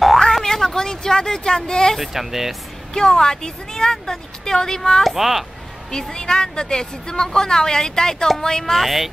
あ皆さんこんにちはルーちゃんです。ルーちゃんです。今日はディズニーランドに来ております。わ。ディズニーランドで質問コーナーをやりたいと思います、えい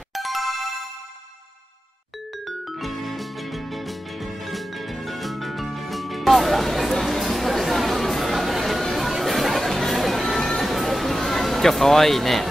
今日かわいいね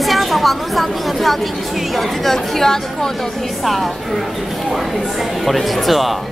们现在从网络上订的票进去，有这个 QR code 可以扫。これ実は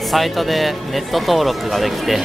サイトでネット登録ができて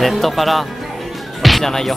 ネットからこっちじゃないよ。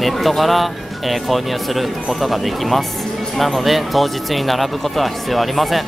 ネットから、えー購入することができます。なので当日に並ぶことは必要ありません。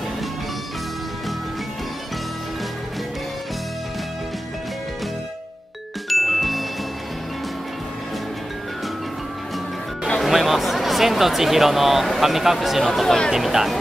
千と千尋の神隠しのとこ行ってみたい。フ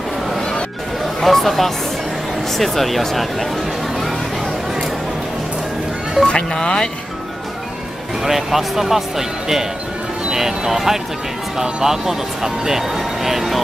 ァーストパス。施設を利用しないとね。入んない。これファストパスといって、えー、と入るときに使うバーコードを使って、えー、と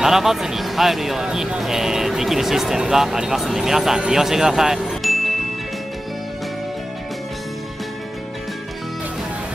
並ばずに入るように、えーできるシステムがありますので皆さん利用してください。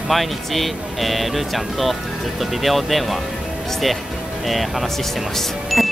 毎日、えールーちゃんとずっとビデオ電話して、えー話してました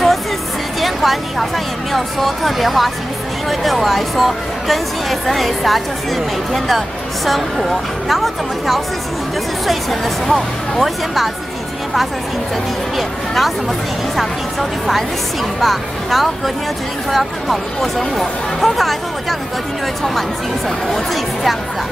说是时间管理，好像也没有说特别花心思，因为对我来说，更新 SNS 啊就是每天的生活。然后怎么调试心情，就是睡前的时候，我会先把自己今天发生的事情整理一遍，然后什么事情影响自己之后去反省吧，然后隔天又决定说要更好的过生活。通常来说，我这样子隔天就会充满精神的，我自己是这样子啊。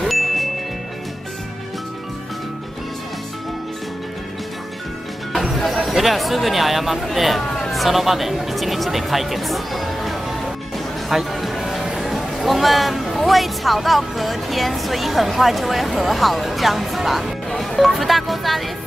それではすぐに謝ってその場で1日で解決はい我们不会吵到隔天，所以很快就会和好了，这样子吧。福大です。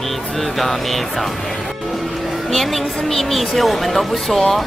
水亀さん年龄是秘密，所以我们都不说。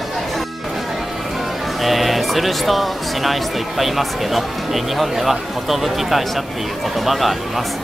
えーする人しない人いっぱいいますけど、えー日本では寿大社っていう言葉があります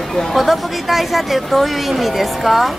寿大社ってどういう意味ですか？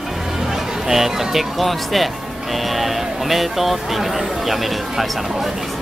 えー、と結婚して、えーおめでとうっていう意味で辞める会社のことです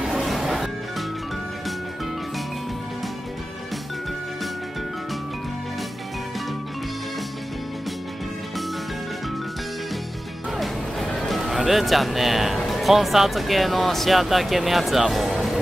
あルーちゃんねコンサート系のシアター系のやつはも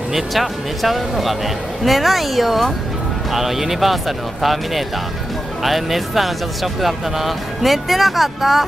う寝ちゃ寝ちゃうのがね寝ないよ。あのユニバーサルの「ターミネーター」あれ寝てたのちょっとショックだったな寝てなかった。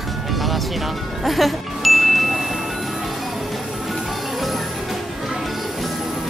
悲しいな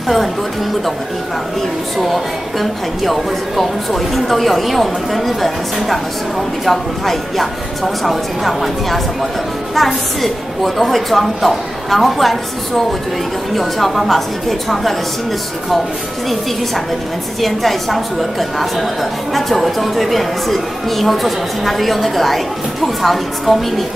会有很多听不懂的地方，例如说跟朋友或是工作，一定都有，因为我们跟日本人生长的时空比较不太一样，从小的成长环境啊什么的，但是我都会装懂，然后不然就是说，我觉得一个很有效的方法是，你可以创造一个新的时空，就是你自己去想着你们之间在相处的梗啊什么的，那久了之后就会变成是你以后做什么事情，他就用那个来吐槽你、攻击你，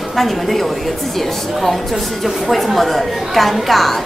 那你们就有一个自己的时空，就是就不会这么的尴尬。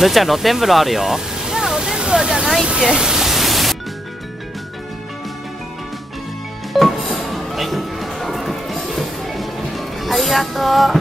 ルーちゃん露天風呂あるよ那我这个讲哪一节？はいありがとう。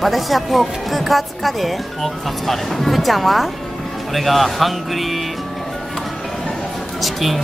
私はポークカツカレー。ポークカツカレーふーちゃんは？これがハングリーチキン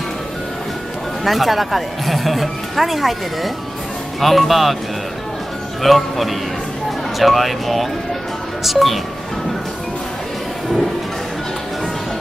なんちゃらカレー。何入ってる？ハンバーグブロッコリーじゃがいもチキン。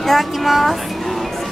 いただきます。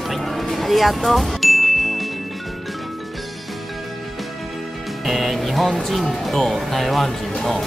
はい。ありがとう。えー日本人と台湾人の、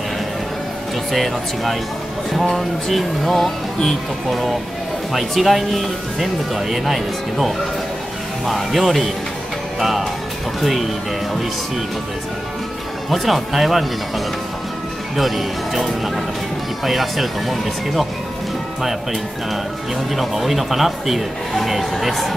えー女性の違い。日本人のいいところ、まあ、一概に全部とは言えないですけど、まあ、料理が得意で美味しいことですねもちろん台湾人の方とか料理上手な方もいっぱいいらっしゃると思うんですけど、まあ、やっぱりあ日本人の方が多いのかなっていうイメージです。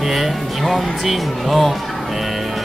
で日本人の、えー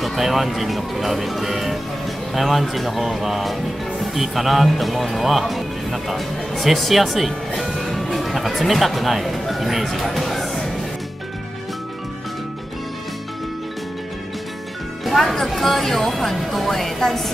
と台湾人の比べて台湾人の方がいいかなって思うのはなんか接しやすいなんか冷たくないイメージがあります。台湾的歌有很多哎，但是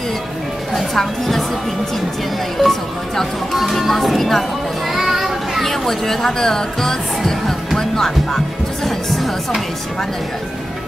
很常听的是平井坚的有一首歌叫做《Kimi no Sina》，因为我觉得他的歌词很温暖吧，就是很适合送给喜欢的人。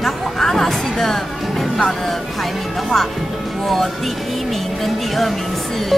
然后阿拉西的 member 的排名的话，我第一名跟第二名是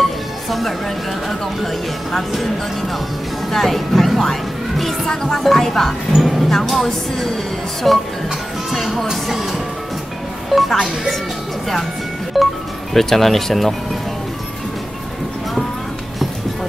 松本润跟二宫和也，马自信跟 Nino 在徘徊。第三的话是艾吧，然后是秀格，最后是大野智，就这样子。るーちゃん何してんのこ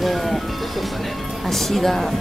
れ足が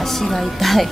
足が痛い。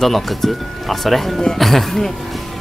どの靴？あそれ？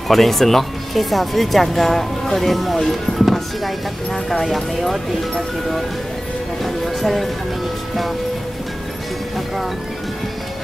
これ。にすんの？今朝ふーちゃんがこれもう足が痛くなるからやめようって言ったけどやっぱりおしゃれのために来た。なんか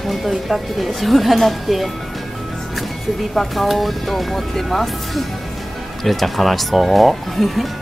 本当痛くてしょうがなくてスリパ買おうと思ってます。ゆうちゃん悲しそう。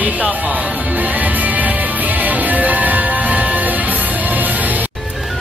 ピーターパ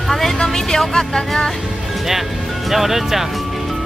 パレード見てよかったねンね。でもるーちゃん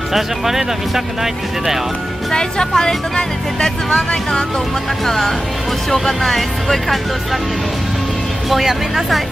最初パレード見たくないって言ってたよ。最初はパレードないで絶対つまらないかなと思ったからもうしょうがない。すごい感動したけど。もうやめなさい